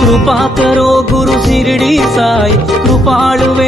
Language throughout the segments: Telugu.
కృపాకరో గురు సిరిడి సాయి కృపాళువే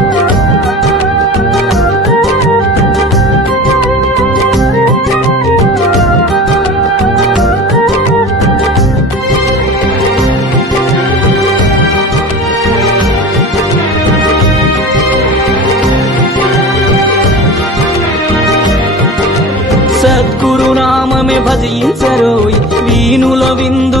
భజించరోయ్ వీణుల విందు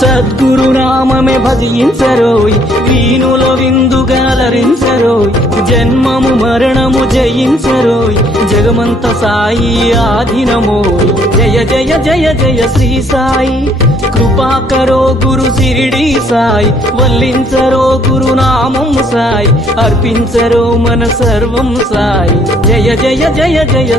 సద్గురు నామమే భజించరోయ్. వీణుల విందుగాలరించరోయ్ జన్మము మరణము జయించరోయ్. జగమంత సాయి ఆధీనమోయ్. జయ జయ జయ జయ శ్రీ సాయి. కృపాకరో గురు సిరిడి సాయి. వల్లించరో గురు నామం సాయి. అర్పించరో మన సర్వం సాయి. జయ జయ జయ జయ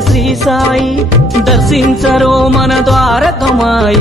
శ్రీ సాయి. దర్శించరో మన ద్వారకమాయి.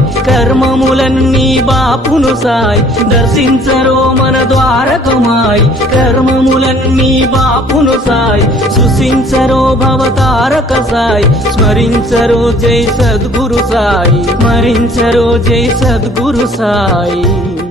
కర్మములన్నీ బాపును సాయ్. దర్శించరో మన ద్వారకమాయ్. కర్మములన్నీ బాపును సాయ్. సుశించరో భవతారక సాయ్. స్మరించరో జై సద్గురు సాయి. స్మరించరో జై సద్గురు సాయి.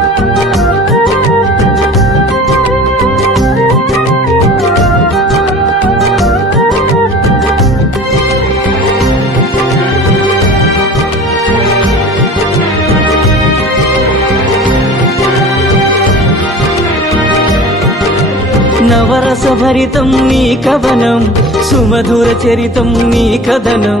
హరితం నీ కవనం సుమధుర చరితం నీ కథనం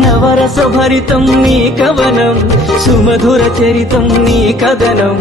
నవరస భరితం నీ కవనం సుమధుర చరితం నీ కథనం.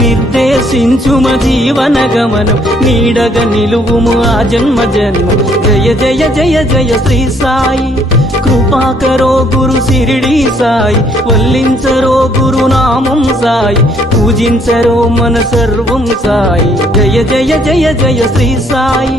నిర్దేశించుమ జీవన గమనం నీడగ నిలువుము ఆ జన్మ జన్మ. జయ జయ జయ జయ శ్రీ సాయి కృపాకరోగ గురు సాయి వల్లించరో గురునామం సాయి పూజించరో మన సర్వం సాయి. జయ జయ జయ జయ శ్రీ సాయి.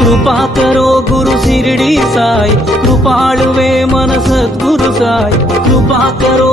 కృపాకరో గురు సిరిడి సాయి కృపాళువే మన సద్గురు సాయి కృపాకరో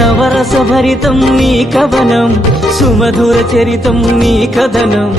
నవరస భరితం నీ కవనం సుమధుర చరితం నీ కథనం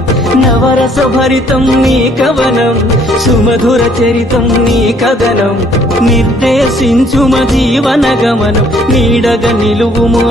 నవరస భరితం నీ కవనం సుమధుర చరితం నీ కథనం. నిర్దేశించుమ జీవన గమనం నీడగ నిలువుము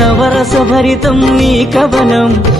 నవరసభరితం నీ కవనం.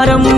వేదాంత సారం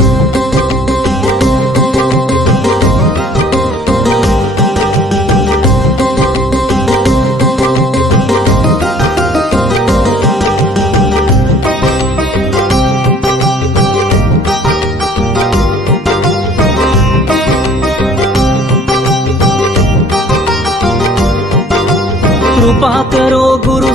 కృపాకరో గురు సిరిడి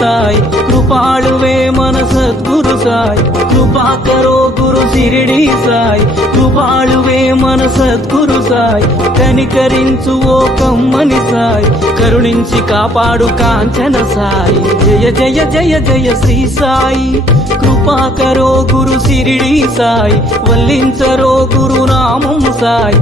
సాయి. కృపాళువే మన సద్గురు సాయి. కృపాకరో గురు సిరిడి సాయి. కృపాళువే మన సద్గురు సాయి. కనికరించు ఓ కమ్మని సాయి. కరుణించి కాపాడు కాంచన సాయి. జయ జయ జయ జయ శ్రీ సాయి. కృపాకరో గురు సిరిడి సాయి. వల్లించరో గురు నామం సాయి.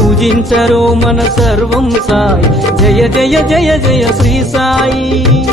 పూజించరో మన సర్వం సాయి. జయ జయ జయ జయ శ్రీ సాయి.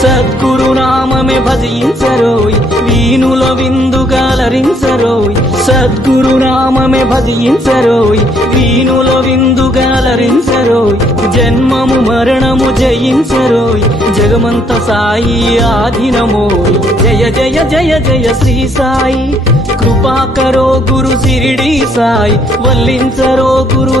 సద్గురు నామమే భజించరోయ్. వీణుల విందుగాలరించరోయ్ సద్గురు నామమే భజించరోయ్. వీణుల విందుగాలరించరోయ్ జన్మము మరణము జయించరోయ్. జగమంత సాయి ఆధీనమోయ్. జయ జయ జయ జయ శ్రీ సాయి. కృపాకరో గురు సిరిడి సాయి. వల్లించరో గురు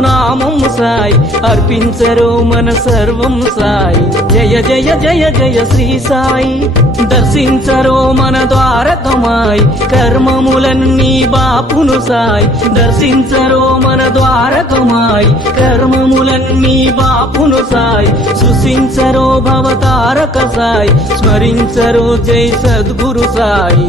నామం సాయి. అర్పించరో మన సర్వం సాయి. జయ జయ జయ జయ శ్రీ సాయి. దర్శించరో మన ద్వారకమాయ్. కర్మములన్నీ బాపును సాయ్. దర్శించరో మన ద్వారకమాయ్. కర్మములన్నీ బాపును సాయ్. సుశించరో భవతారక సాయ్. స్మరించరో జై సద్గురు సాయి.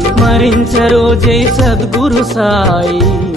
స్మరించరో జై సద్గురు సాయి.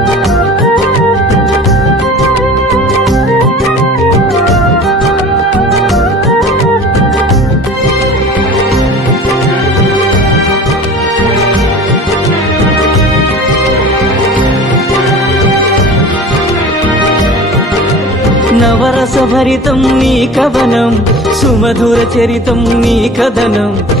నవరస భరితం నీ కవనం సుమధుర చరితం నీ కథనం.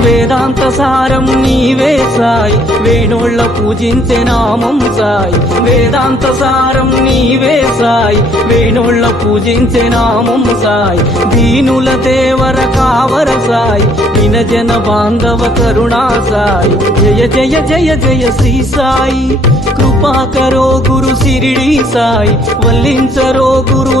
వేదాంత సారం నీవే సాయి. వేణోళ్ళ పూజించే నామం సాయి. వేదాంత సారం నీవే సాయి. వేణోళ్ళ పూజించే నామం సాయి. దీనుల దేవర కావర సాయి. వినజన బాంధవ కరుణా సాయి జయ జయ జయ జయ శ్రీ సాయి కృపాకరో గురు సిరిడి సాయి. వల్లించరో గురు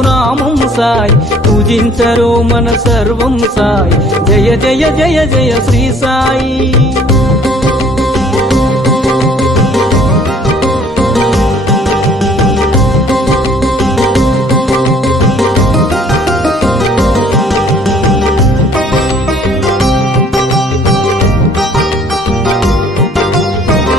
నామం సాయి. పూజించరో మన సర్వం సాయి. జయ జయ జయ జయ శ్రీ సాయి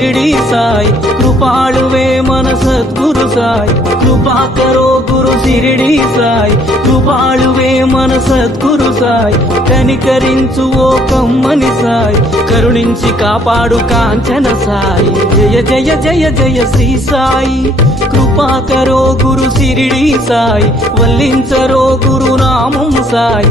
గురు సిరిడి సాయి కృపాళువే మన సద్గురు సాయి. కృపాకరో గురు సిరిడి సాయి కృపాళువే మన సద్గురు సాయి. కనికరించు ఓ కమ్మని సాయి కరుణించి కాపాడు కాంచన సాయి. జయ జయ జయ జయ శ్రీ సాయి. కృపాకరో గురు సిరిడి సాయి వల్లించరో గురు నామం సాయి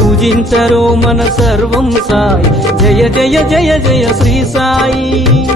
పూజించరో మన సర్వం సాయి. జయ జయ జయ జయ శ్రీ సాయి.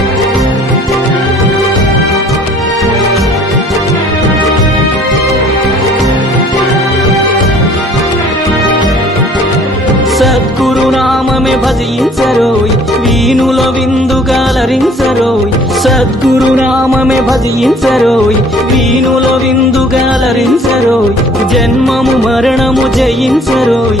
సద్గురునామే భజించరోయ్. వీణుల విందుగాలరించరోయ్ సద్గురు నామమే భజించరోయ్. వీణుల విందుగాలరించరోయ్ జన్మము మరణము జయించరోయ్.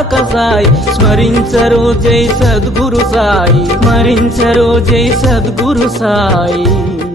భవతారక సాయి. స్మరించరు జై సద్గురు సాయి. స్మరించరు జై సద్గురు సాయి.